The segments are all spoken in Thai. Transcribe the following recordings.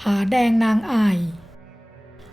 ผาแดงนางไอ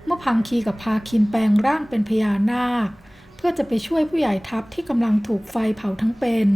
เมื่อพังคีกับพาคินแปลงร่างเป็นพญานาค เพื่อจะไปช่วยผู้ใหญ่ทัพที่กำลังถูกไฟเผาทั้งเป็น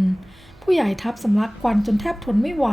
ผู้ใหญ่ทัพสำลักควันจนแทบทนไม่ไหว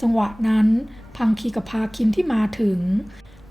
จังหวะนั้นพังคีกับพาคินที่มาถึง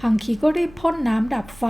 พังคีก็รีบพ่นน้ำดับไฟ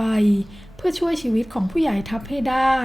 เพื่อช่วยชีวิตของผู้ใหญ่ทัพให้ได้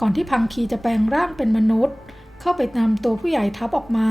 ก่อนที่พังคีจะแปลงร่างเป็นมนุษย์ เข้าไปนำตัวผู้ใหญ่ทัพออกมา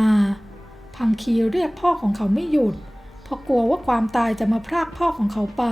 พังคีเรียกพ่อของเขาไม่หยุดเราะกลัวว่าความตายจะมาพรากพ่อของเขาไป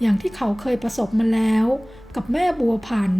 อย่างที่เขาเคยประสบมาแล้ว กับแม่บัวผัน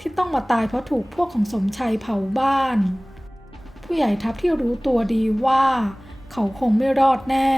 ที่ต้องมาตายเพราะถูกพวกของสมชัยเผาบ้าน ผู้ใหญ่ทัพที่รู้ตัวดีว่า เขาคงไม่รอดแน่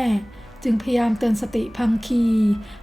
จึงพยายามเตือนสติพังคี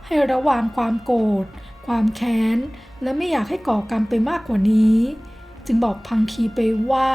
ให้ระวังความโกรธความแค้น และไม่อยากให้ก่อกรรมไปมากกว่านี้ จึงบอกพังคีไปว่า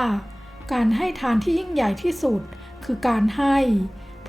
การให้ทานที่ยิ่งใหญ่ที่สุด คือการให้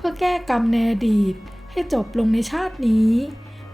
พื่อแก้กรรมในอดีตให้จบลงในชาตินี้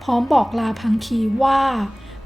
พร้อมบอกลาพังคีว่า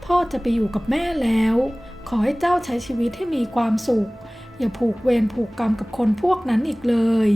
พ่อจะไปอยู่กับแม่แล้ว ขอให้เจ้าใช้ชีวิตให้มีความสุข อย่าผูกเวรผูกกรรมกับคนพวกนั้นอีกเลย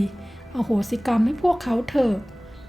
เอาโหสิกรรมให้พวกเขาเถอะ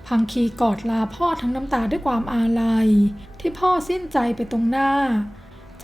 พังคีกอดลาพ่อทั้งน้ำตาด้วยความอาลัย ที่พ่อสิ้นใจไปตรงหน้า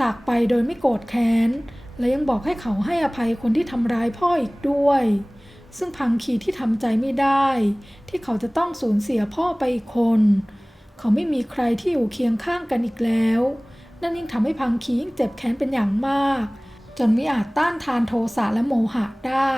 จากไปโดยไม่โกรธแค้น และยังบอกให้เขาให้อภัยคนที่ทำร้ายพ่ออีกด้วย ซึ่งพังคีที่ทำใจไม่ได้ ที่เขาจะต้องสูญเสียพ่อไปอีกคน เขาไม่มีใครที่อยู่เคียงข้างกันอีกแล้ว นั่นยิ่งทำให้พังคียิ่งเจ็บแค้นเป็นอย่างมาก จนไม่อาจต้านทานโทสะและโมหะได้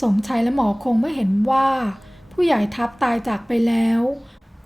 สมชัยและหมอคงไม่เห็นว่า ผู้ใหญ่ทัพตายจากไปแล้ว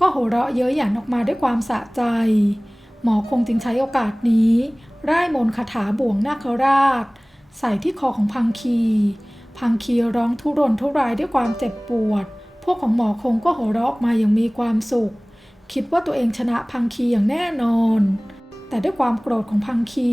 ก็โหเราะเย้ยหยันออกมาด้วยความสะใจ หมอคงจึงใช้โอกาสนี้ ร่ายมนต์คาถาบ่วงนาคราช ใส่ที่คอของพังคี พังคีร้องทุรนทุรายด้วยความเจ็บปวด พวกของหมอคงก็โหเราะออกมาอย่างมีความสุข คิดว่าตัวเองชนะพังคีอย่างแน่นอน แต่ด้วยความโกรธของพังคี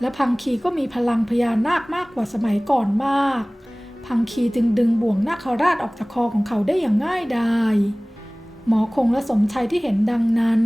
และพังคีก็มีพลังพญานาคมากกว่าสมัยก่อนมาก พังคีจึงดึงบ่วงนาคราชออกจากคอของเขาได้อย่างง่ายดายหมอคงและสมชัยที่เห็นดังนั้น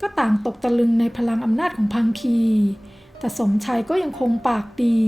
ก็ต่างตกตะลึงในพลังอำนาจของพังคี แต่สมชัยก็ยังคงปากดี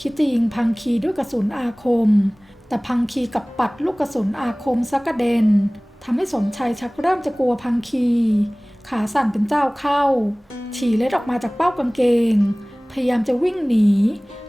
คิดจะยิงพังคีด้วยกระสุนอาคม แต่พังคีกับปัดลูกกระสุนอาคมซักกระเด็นทำให้สมชัยชักเริ่มจะกลัวพังคี ขาสั่นเป็นเจ้าเข้า ฉี่เล็ดออกมาจากเป้ากางเกง พยายามจะวิ่งหนี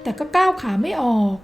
แต่ก็ก้าวขาไม่ออก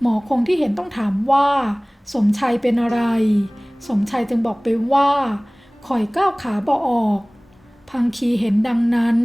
หมอคงที่เห็นต้องถามว่า สมชัยเป็นอะไร สมชัยจึงบอกไปว่าข่อยก้าวขาบ่ออก พังคีเห็นดังนั้น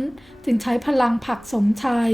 จึงใช้พลังผลักสมชัย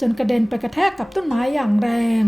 จนกระเด็นไปกระแทกกับต้นไม้อย่างแรง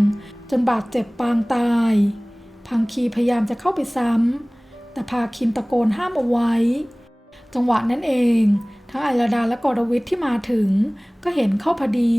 จนบาดเจ็บปางตาย พังคีพยายามจะเข้าไปซ้ำ แต่พาคินตะโกนห้ามเอาไว้ จังหวะนั้นเอง ทั้งไอราดาและกรวิทย์ที่มาถึง ก็เห็นเข้าพอดี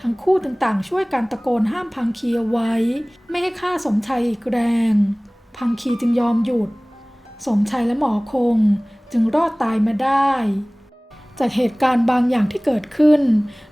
ทั้งคู่ต่างๆช่วยกันตะโกนห้ามพังคีเอาไว้ ไม่ให้ฆ่าสมชัยอีกแรง พังคีจึงยอมหยุด สมชัยและหมอคงจึงรอดตายมาได้ จากเหตุการณ์บางอย่างที่เกิดขึ้น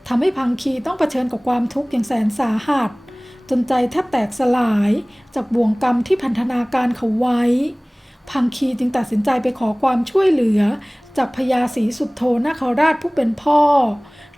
ทำให้พังคีต้องเผชิญกับความทุกข์อย่างแสนสาหัส จนใจแทบแตกสลายจากบ่วงกรรมที่พันธนาการเขาไว้ พังคีจึงตัดสินใจไปขอความช่วยเหลือ จากพญาศรีสุดโทนาคราชผู้เป็นพ่อ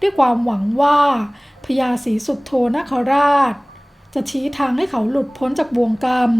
ด้วยความหวังว่าพญาศรีสุดโทนาคราช จะชี้ทางให้เขาหลุดพ้นจากบ่วงกรรม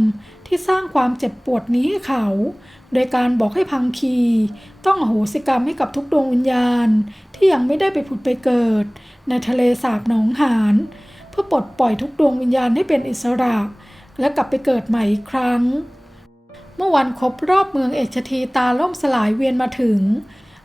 ที่สร้างความเจ็บปวดนี้ให้เขา โดยการบอกให้พังคี ต้องอโหสิกรรมให้กับทุกดวงวิญญาณ ที่ยังไม่ได้ไปผุดไปเกิด ในทะเลสาบหนองหาน เพื่อปลดปล่อยทุกดวงวิญญาณให้เป็นอิสระ และกลับไปเกิดใหม่อีกครั้ง เมื่อวันครบรอบเมืองเอกชทีตาล่มสลายเวียนมาถึง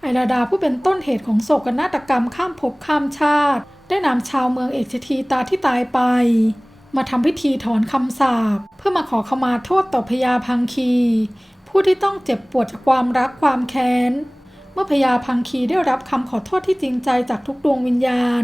ไอราดาผู้เป็นต้นเหตุของโศกนาฏกรรมข้ามภพข้ามชาติ ได้นำชาวเมืองเอกชทีตาที่ตายไปมาทำพิธีถอนคำสาปเพื่อมาขอขมาโทษต่อพญาพังคี ผู้ที่ต้องเจ็บปวดจากความรักความแค้น เมื่อพญาพังคีได้รับคำขอโทษที่จริงใจจากทุกดวงวิญญาณ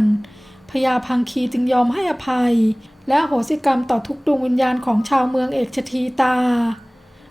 พญาพังคีจึงยอมให้อภัย และโหสิกรรมต่อทุกดวงวิญญาณของชาวเมืองเอกชทีตา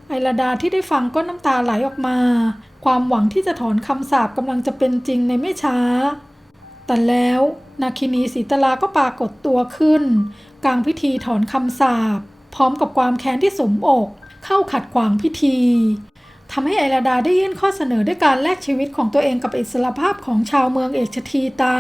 ไอราดาที่ได้ฟังก็น้ำตาไหลออกมา ความหวังที่จะถอนคำสาปกำลังจะเป็นจริงในไม่ช้า แต่แล้วนาคินีสีตลาก็ปรากฏตัวขึ้น กลางพิธีถอนคำสาปพร้อมกับความแค้นที่สมอก เข้าขัดขวางพิธีทำให้ไอราดาได้ยื่นข้อเสนอด้วยการแลกชีวิตของตัวเองกับอิสรภาพของชาวเมืองเอกชทีตา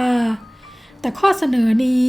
แต่ข้อเสนอนี้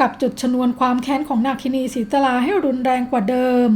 กับจุดชนวนความแค้นของนาคินีสีตลาให้รุนแรงกว่าเดิม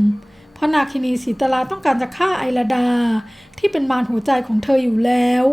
เพราะนาคินีสีตลาต้องการจะฆ่าไอราดาที่เป็นมารหัวใจของเธออยู่แล้ว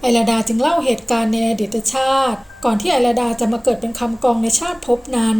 ไอราดาจึงเล่าเหตุการณ์ในอดีตชาติ ก่อนที่ไอราดาจะมาเกิดเป็นคำกองในชาติภพนั้น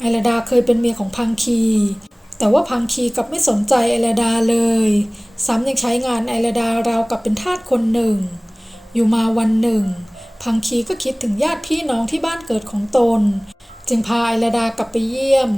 ไอราดาเคยเป็นเมียของพังคี แต่ว่าพังคีกับไม่สนใจไอราดาเลย ซ้ำยังใช้งานไอราดาราวกับเป็นทาสคนหนึ่ง อยู่มาวันหนึ่ง พังคีก็คิดถึงญาติพี่น้องที่บ้านเกิดของตน จึงพาไอราดากลับไปเยี่ยม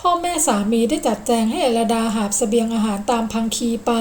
พ่อแม่สามีได้จัดแจงให้ไอราดาหาบเสบียงอาหารตามพังคีไป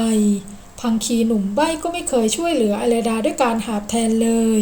พังคีหนุ่มใบ้ก็ไม่เคยช่วยเหลือไอราดาด้วยการหาบแทนเลย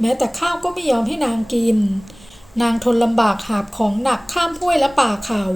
แม้แต่ข้าวก็ไม่ยอมให้นางกิน นางทนลำบากหาบของหนักข้ามห้วยและป่าเขา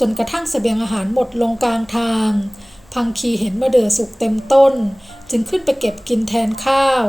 จนกระทั่งเสบียงอาหารหมดลงกลางทาง พังคีเห็นมะเดื่อสุกเต็มต้น จึงขึ้นไปเก็บกินแทนข้าว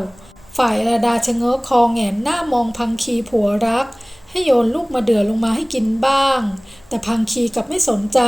ฝ่ายราดาชะเง้อคอแหงนหน้ามองพังคีผัวรัก ให้โยนลูกมะเดื่อลงมาให้กินบ้าง แต่พังคีกลับไม่สนใจ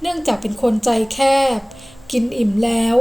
เนื่องจากเป็นคนใจแคบ กินอิ่มแล้ว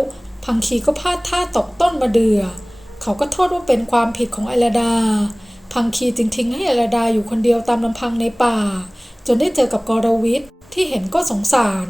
พังคีก็พลาดท่าตกต้นมะเดื่อเขาก็โทษว่าเป็นความผิดของไอราดา พังคีจึงทิ้งให้ไอราดาอยู่คนเดียวตามลำพังในป่า จนได้เจอกับกรวิทย์ ที่เห็นก็สงสาร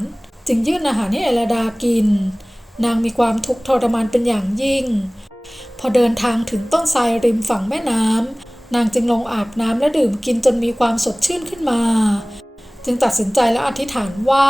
จึงยื่นอาหารให้ไอราดากิน นางมีความทุกข์ทรมานเป็นอย่างยิ่ง พอเดินทางถึงต้นทรายริมฝั่งแม่น้ำนางจึงลงอาบน้ำและดื่มกินจนมีความสดชื่นขึ้นมา จึงตัดสินใจและอธิษฐานว่า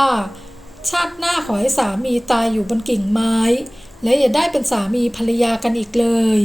ชาติหน้าขอให้สามีตายอยู่บนกิ่งไม้ และอย่าได้เป็นสามีภรรยากันอีกเลย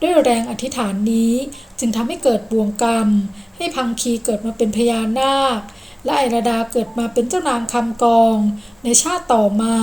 ด้วยแรงอธิษฐานนี้จึงทำให้เกิดบ่วงกรรม ให้พังคีเกิดมาเป็นพญานาค และไอราดาเกิดมาเป็นเจ้านางคำกองในชาติต่อมา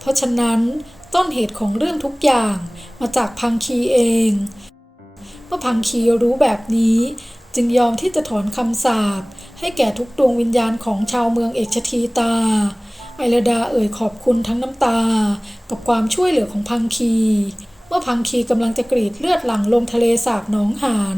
เพราะฉะนั้นต้นเหตุของเรื่องทุกอย่างมาจากพังคีเอง เมื่อพังคีรู้แบบนี้จึงยอมที่จะถอนคำสาปให้แก่ทุกดวงวิญญาณของชาวเมืองเอกชทีตา ไอราดาเอ่ยขอบคุณทั้งน้ำตา กับความช่วยเหลือของพังคี เมื่อพังคีกำลังจะกรีดเลือดหลั่งลงทะเลสาบหนองหาน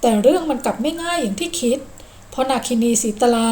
แต่เรื่องมันกลับไม่ง่ายอย่างที่คิด ราะนาคินีสีตลา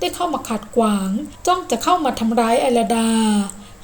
ได้เข้ามาขัดขวาง จ้องจะเข้ามาทำร้ายไอราดา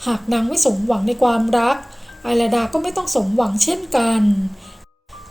หากนางไม่สมหวังในความรัก ไอราดาก็ไม่ต้องสมหวังเช่นกัน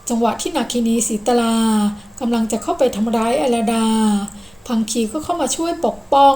จังหวะที่นาคินีสีตลากำลังจะเข้าไปทำร้ายไอราดา พังคีก็เข้ามาช่วยปกป้อง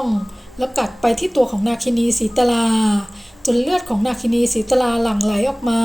แล้วกัดไปที่ตัวของนาคินีสีตลา จนเลือดของนาคินีสีตลาหลั่งไหลออกมา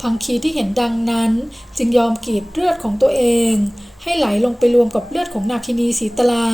พังคีที่เห็นดังนั้นจึงยอมกรีดเลือดของตัวเอง ให้ไหลลงไปรวมกับเลือดของนาคินีสีตลา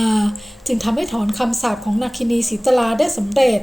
จึงทำให้ถอนคำสาปของนาคินีสีตลาได้สำเร็จ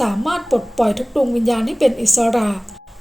สามารถปลดปล่อยทุกดวงวิญญาณให้เป็นอิสระ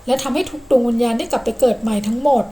และทำให้ทุกดวงวิญญาณได้กลับไปเกิดใหม่ทั้งหมด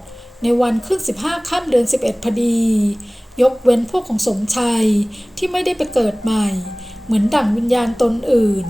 ในวันขึ้น 15 ค่ำเดือน 11 พอดี ยกเว้นพวกของสมชัยที่ไม่ได้ไปเกิดใหม่ เหมือนดั่งวิญญาณตนอื่น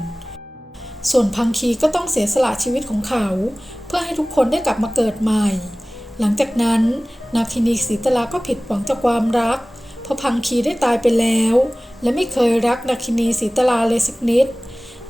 ส่วนพังคีก็ต้องเสียสละชีวิตของเขา เพื่อให้ทุกคนได้กลับมาเกิดใหม่ หลังจากนั้น นาคินีสีตลาก็ผิดหวังจากความรัก เพราะพังคีได้ตายไปแล้ว และไม่เคยรักนาคินีสีตลาเลยสักนิด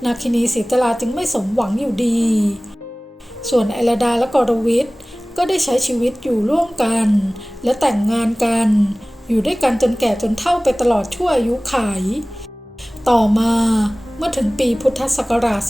นาคินีสีตลาจึงไม่สมหวังอยู่ดี ส่วนไอรดาและกรวิทย์ก็ได้ใช้ชีวิตอยู่ร่วมกัน และแต่งงานกัน อยู่ด้วยกันจนแก่จนเฒ่าไปตลอดชั่วอายุขัยต่อมาเมื่อถึงปีพุทธศักราช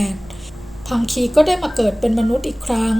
2568 พังคีก็ได้มาเกิดเป็นมนุษย์อีกครั้ง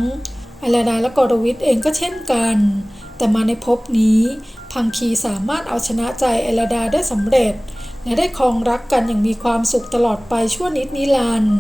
อราดาและกรวิทย์เองก็เช่นกัน แต่มาในภพนี้ พังคีสามารถเอาชนะใจอราดาได้สำเร็จ และได้ครองรักกันอย่างมีความสุขตลอดไปชั่วนิดนิรันดร์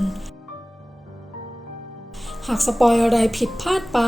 หากสปอยอะไรผิดพลาดไป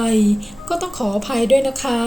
ก็ต้องขออภัยด้วยนะคะ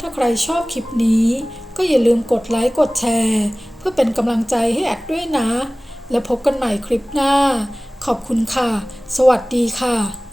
ถ้าใครชอบคลิปนี้ ก็อย่าลืมกดไลค์กดแชร์ เพื่อเป็นกำลังใจให้แอดด้วยนะ แล้วพบกันใหม่คลิปหน้า ขอบคุณค่ะ สวัสดีค่ะ